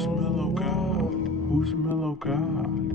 Who's Melogod? Who's Melogod?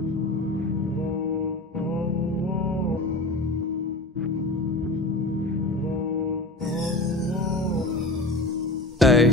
Ay.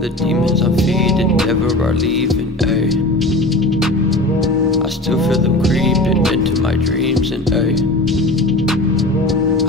The demons I'm feeding never are leaving, ay. I still feel them creeping into my dreams, and ay.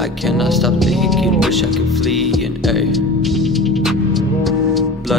I cannot stop thinking, wish I could flee, and ay.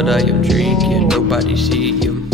Blood I am drinking, nobody see him.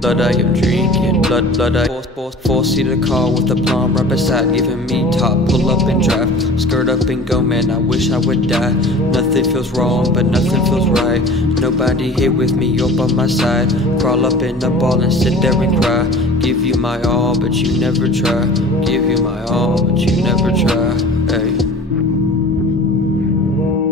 Blood I am drinking, blood, blood I force, force, four seater car with a blonde rubber side, giving me top, pull up and drive, skirt up and go, man. I wish I would die. Nothing feels wrong, but nothing feels right. Nobody here with me, you're by my side. Crawl up in the ball and sit there and cry. Give you my all, but you never try. Give you my all, but you never try. Hey.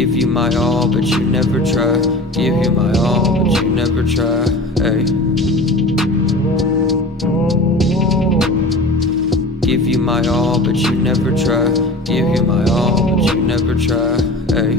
Give you my all, but you never try. Give you my all, but you never try. Hey. Give you my all, but you never try. Give you my all, but you never try. Hey.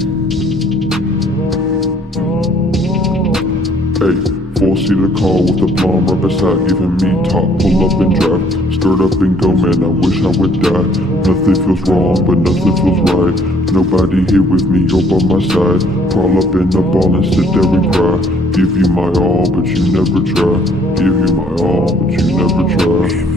Hey, four seater car with a blonde rubber side, giving me top, pull up and drive, skirt up and go, man. I wish I would die. Nothing feels wrong, but nothing feels right. Nobody here with me, you're by my side. Crawl up in the ball and sit there and cry. Give you my all, but you never try. Give you my all, but you never try.